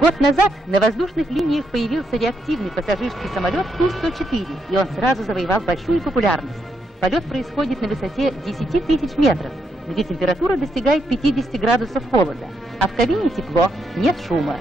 Год назад на воздушных линиях появился реактивный пассажирский самолет Ту-104, и он сразу завоевал большую популярность. Полет происходит на высоте 10 тысяч метров, где температура достигает 50 градусов холода, а в кабине тепло, нет шума.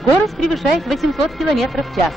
Скорость превышает 800 километров в час.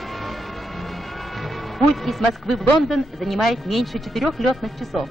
Путь из Москвы в Лондон занимает меньше четырех летных часов.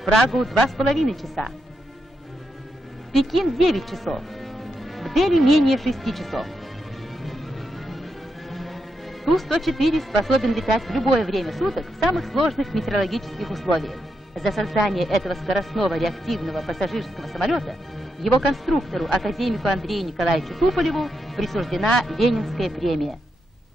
В Прагу два с половиной часа. Пекин 9 часов. В Дели менее 6 часов. Ту-104 способен летать в любое время суток в самых сложных метеорологических условиях. За создание этого скоростного реактивного пассажирского самолета его конструктору, академику Андрею Николаевичу Туполеву, присуждена Ленинская премия.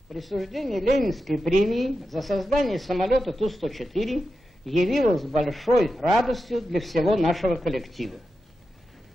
Присуждение Ленинской премии за создание самолета Ту-104 явилось большой радостью для всего нашего коллектива.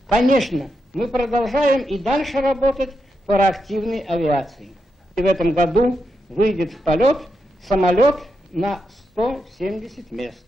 Конечно, мы продолжаем и дальше работать по реактивной авиации. И в этом году выйдет в полет самолет на 170 мест.